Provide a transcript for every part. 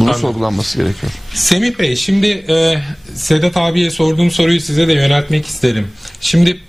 Bunun Anladım. sorgulanması gerekiyor. Semih Bey şimdi e, Sedat abiye sorduğum soruyu size de yöneltmek isterim. Şimdi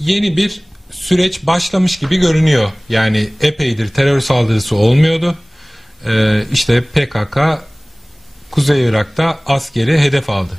yeni bir süreç başlamış gibi görünüyor. Yani epeydir terör saldırısı olmuyordu. E, işte PKK Kuzey Irak'ta askeri hedef aldı.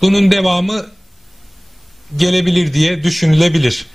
Bunun devamı gelebilir diye düşünülebilir.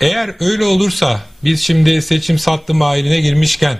Eğer öyle olursa biz şimdi seçim sattım haline girmişken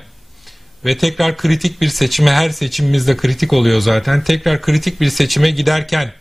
ve tekrar kritik bir seçime her seçimimizde kritik oluyor zaten tekrar kritik bir seçime giderken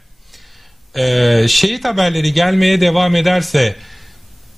eee şehit haberleri gelmeye devam ederse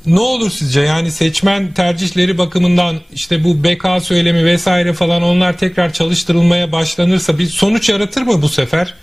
ne olur sizce yani seçmen tercihleri bakımından işte bu BK söylemi vesaire falan onlar tekrar çalıştırılmaya başlanırsa bir sonuç yaratır mı bu sefer?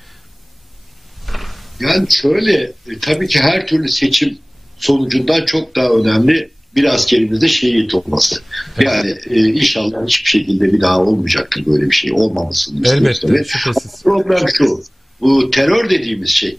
Yani şöyle e, tabii ki her türlü seçim sonucundan çok daha önemli bir askerimizde şehit olması. Yani e, inşallah hiçbir şekilde bir daha olmayacaktır böyle bir şey. Olmamasını istiyoruz Elbette tabii. şüphesiz. Problem şu. Bu terör dediğimiz şey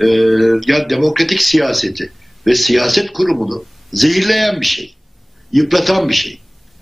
e, ya demokratik siyaseti ve siyaset kurumunu zehirleyen bir şey. Yıpratan bir şey.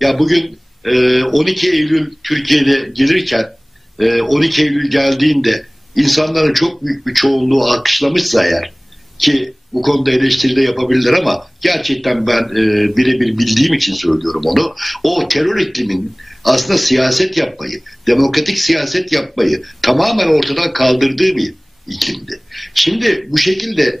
Ya bugün e, 12 Eylül Türkiye'de gelirken e, 12 Eylül geldiğinde insanların çok büyük bir çoğunluğu alkışlamışsa eğer ki bu konuda eleştiri de yapabilirler ama gerçekten ben e, birebir bildiğim için söylüyorum onu. O terör ikliminin aslında siyaset yapmayı, demokratik siyaset yapmayı tamamen ortadan kaldırdığı bir iklimdi. Şimdi bu şekilde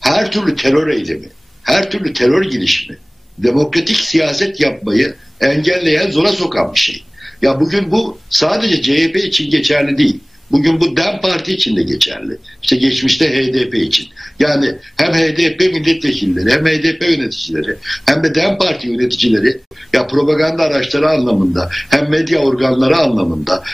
her türlü terör eylemi, her türlü terör girişimi, demokratik siyaset yapmayı engelleyen, zora sokan bir şey. Ya bugün bu sadece CHP için geçerli değil. Bugün bu DEM Parti için de geçerli. İşte geçmişte HDP için. Yani hem HDP milletvekilleri hem HDP yöneticileri hem de DEM Parti yöneticileri ya propaganda araçları anlamında hem medya organları anlamında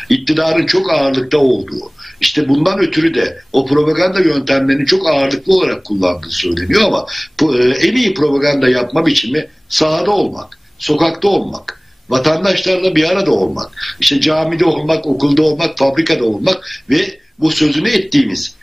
iktidarın çok ağırlıkta olduğu işte bundan ötürü de o propaganda yöntemlerini çok ağırlıklı olarak kullandığı söyleniyor ama e, en iyi propaganda yapma biçimi sahada olmak, sokakta olmak, vatandaşlarla bir arada olmak, işte camide olmak, okulda olmak, fabrikada olmak ve bu sözünü ettiğimiz,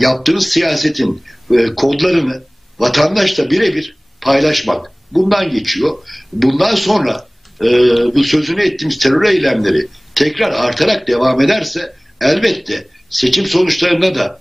yaptığımız siyasetin e, kodlarını vatandaşla birebir paylaşmak. Bundan geçiyor. Bundan sonra e, bu sözünü ettiğimiz terör eylemleri tekrar artarak devam ederse elbette seçim sonuçlarına da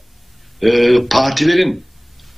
e, partilerin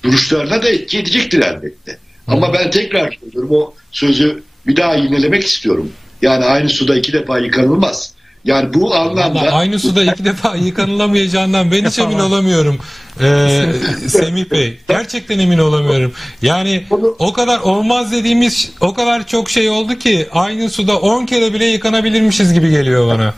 duruşlarına da etki edecektir elbette. Ama ben tekrar söylüyorum o sözü bir daha yinelemek istiyorum. Yani aynı suda iki defa yıkanılmaz. Yani bu anlamda Ama aynı suda iki defa yıkanılamayacağından ben hiç emin olamıyorum. Ee, Semih Bey gerçekten emin olamıyorum. Yani o kadar olmaz dediğimiz o kadar çok şey oldu ki aynı suda 10 kere bile yıkanabilirmişiz gibi geliyor bana.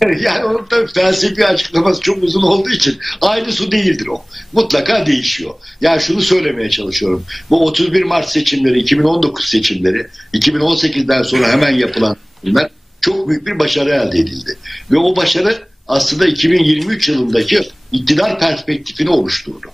yani onun tabii felsefi açıklaması çok uzun olduğu için aynı su değildir o. Mutlaka değişiyor. Yani şunu söylemeye çalışıyorum. Bu 31 Mart seçimleri, 2019 seçimleri, 2018'den sonra hemen yapılan seçimler çok büyük bir başarı elde edildi. Ve o başarı aslında 2023 yılındaki iktidar perspektifini oluşturdu.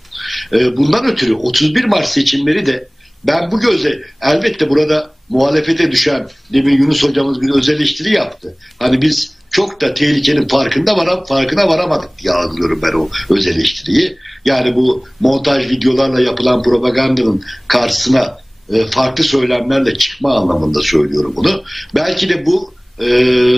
Ee, Bundan ötürü 31 Mart seçimleri de ben bu göze elbette burada muhalefete düşen demin Yunus hocamız bir öz yaptı. Hani biz çok da tehlikenin farkında varam, farkına varamadık diye algılıyorum ben o öz eleştiriyi. Yani bu montaj videolarla yapılan propagandanın karşısına e, farklı söylemlerle çıkma anlamında söylüyorum bunu. Belki de bu e,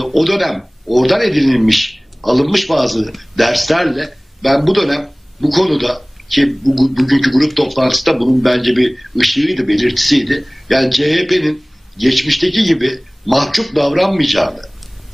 o dönem oradan edinilmiş, alınmış bazı derslerle ben bu dönem bu konuda ki bu, bugünkü grup toplantısında bunun bence bir ışığıydı, belirtisiydi. Yani CHP'nin geçmişteki gibi mahcup davranmayacağını,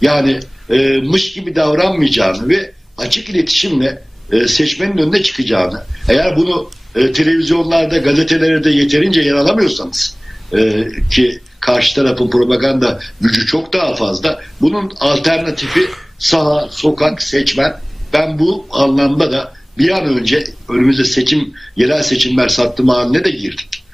yani e, mış gibi davranmayacağını ve açık iletişimle e, seçmenin önüne çıkacağını, eğer bunu e, televizyonlarda, gazetelerde yeterince yer alamıyorsanız e, ki karşı tarafın propaganda gücü çok daha fazla, bunun alternatifi saha, sokak, seçmen. Ben bu anlamda da bir an önce önümüzde seçim, yerel seçimler sattım haline de girdik.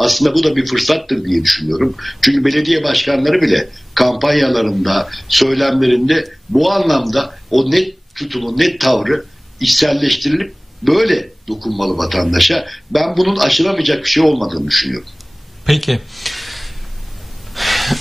Aslında bu da bir fırsattır diye düşünüyorum. Çünkü belediye başkanları bile kampanyalarında, söylemlerinde bu anlamda o net tutumu, net tavrı içselleştirilip böyle dokunmalı vatandaşa. Ben bunun aşılamayacak bir şey olmadığını düşünüyorum. Peki.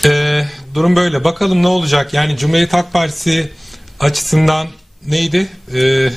Ee, durum böyle. Bakalım ne olacak? Yani Cumhuriyet Halk Partisi açısından neydi? Ee,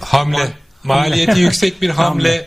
hamle. Maliyeti yüksek bir hamle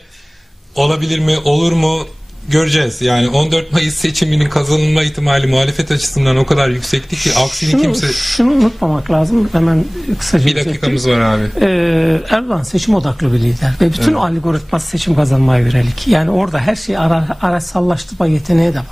olabilir mi? Olur mu? Göreceğiz. Yani 14 Mayıs seçiminin kazanılma ihtimali muhalefet açısından o kadar yüksekti ki aksini Şunu, kimse... şunu unutmamak lazım. Hemen kısaca Bir dakikamız var abi. Ee, Erdoğan seçim odaklı bir lider ve bütün Evet. algoritması seçim kazanmaya yönelik. Yani orada her şeyi ara, araçsallaştırma yeteneği de var.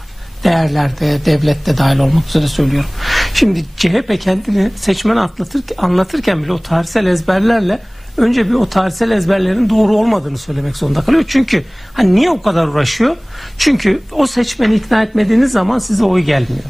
Değerlerde, devlette dahil olmak üzere söylüyorum. Şimdi CHP kendini seçmene atlatır, anlatırken bile o tarihsel ezberlerle önce bir o tarihsel ezberlerin doğru olmadığını söylemek zorunda kalıyor. Çünkü hani niye o kadar uğraşıyor? Çünkü o seçmeni ikna etmediğiniz zaman size oy gelmiyor.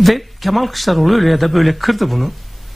Ve Kemal Kılıçdaroğlu öyle ya da böyle kırdı bunu.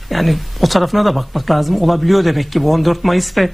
Yani o tarafına da bakmak lazım. Olabiliyor demek ki bu 14 Mayıs ve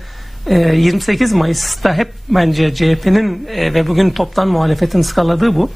e, 28 Mayıs'ta hep bence CHP'nin e, ve bugün toptan muhalefetin skaladığı bu.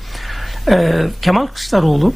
E, Kemal Kılıçdaroğlu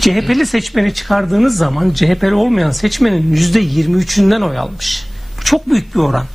CHP'li seçmeni çıkardığınız zaman CHP'li olmayan seçmenin %23'ünden oy almış. Bu çok büyük bir oran.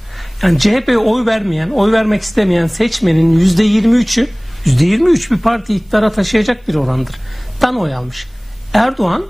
Yani CHP'ye oy vermeyen, oy vermek istemeyen seçmenin %23'ü %23 bir parti iktidara taşıyacak bir orandır. Dan oy almış. Erdoğan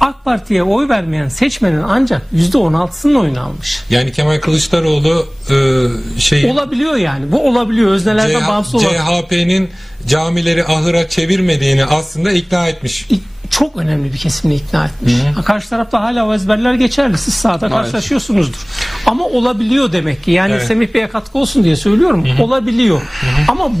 AK Parti'ye oy vermeyen seçmenin ancak %16'sının oyunu almış. Yani Kemal Kılıçdaroğlu e, şey Olabiliyor yani. Bu olabiliyor. Öznelerden bağımsız olarak. CHP'nin camileri ahıra çevirmediğini aslında ikna etmiş. Çok önemli bir kesimini ikna etmiş. Ha, Karşı tarafta hala o ezberler geçerli. Siz sahada karşılaşıyorsunuzdur. Ama olabiliyor demek ki. Yani Evet. Semih Bey'e katkı olsun diye söylüyorum. Olabiliyor. Ama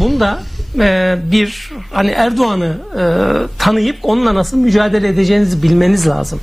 bunda e, bir hani Erdoğan'ı e, tanıyıp onunla nasıl mücadele edeceğinizi bilmeniz lazım.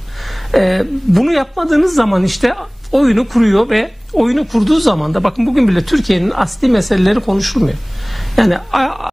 E, bunu yapmadığınız zaman işte oyunu kuruyor ve oyunu kurduğu zaman da bakın bugün bile Türkiye'nin asli meseleleri konuşulmuyor. Yani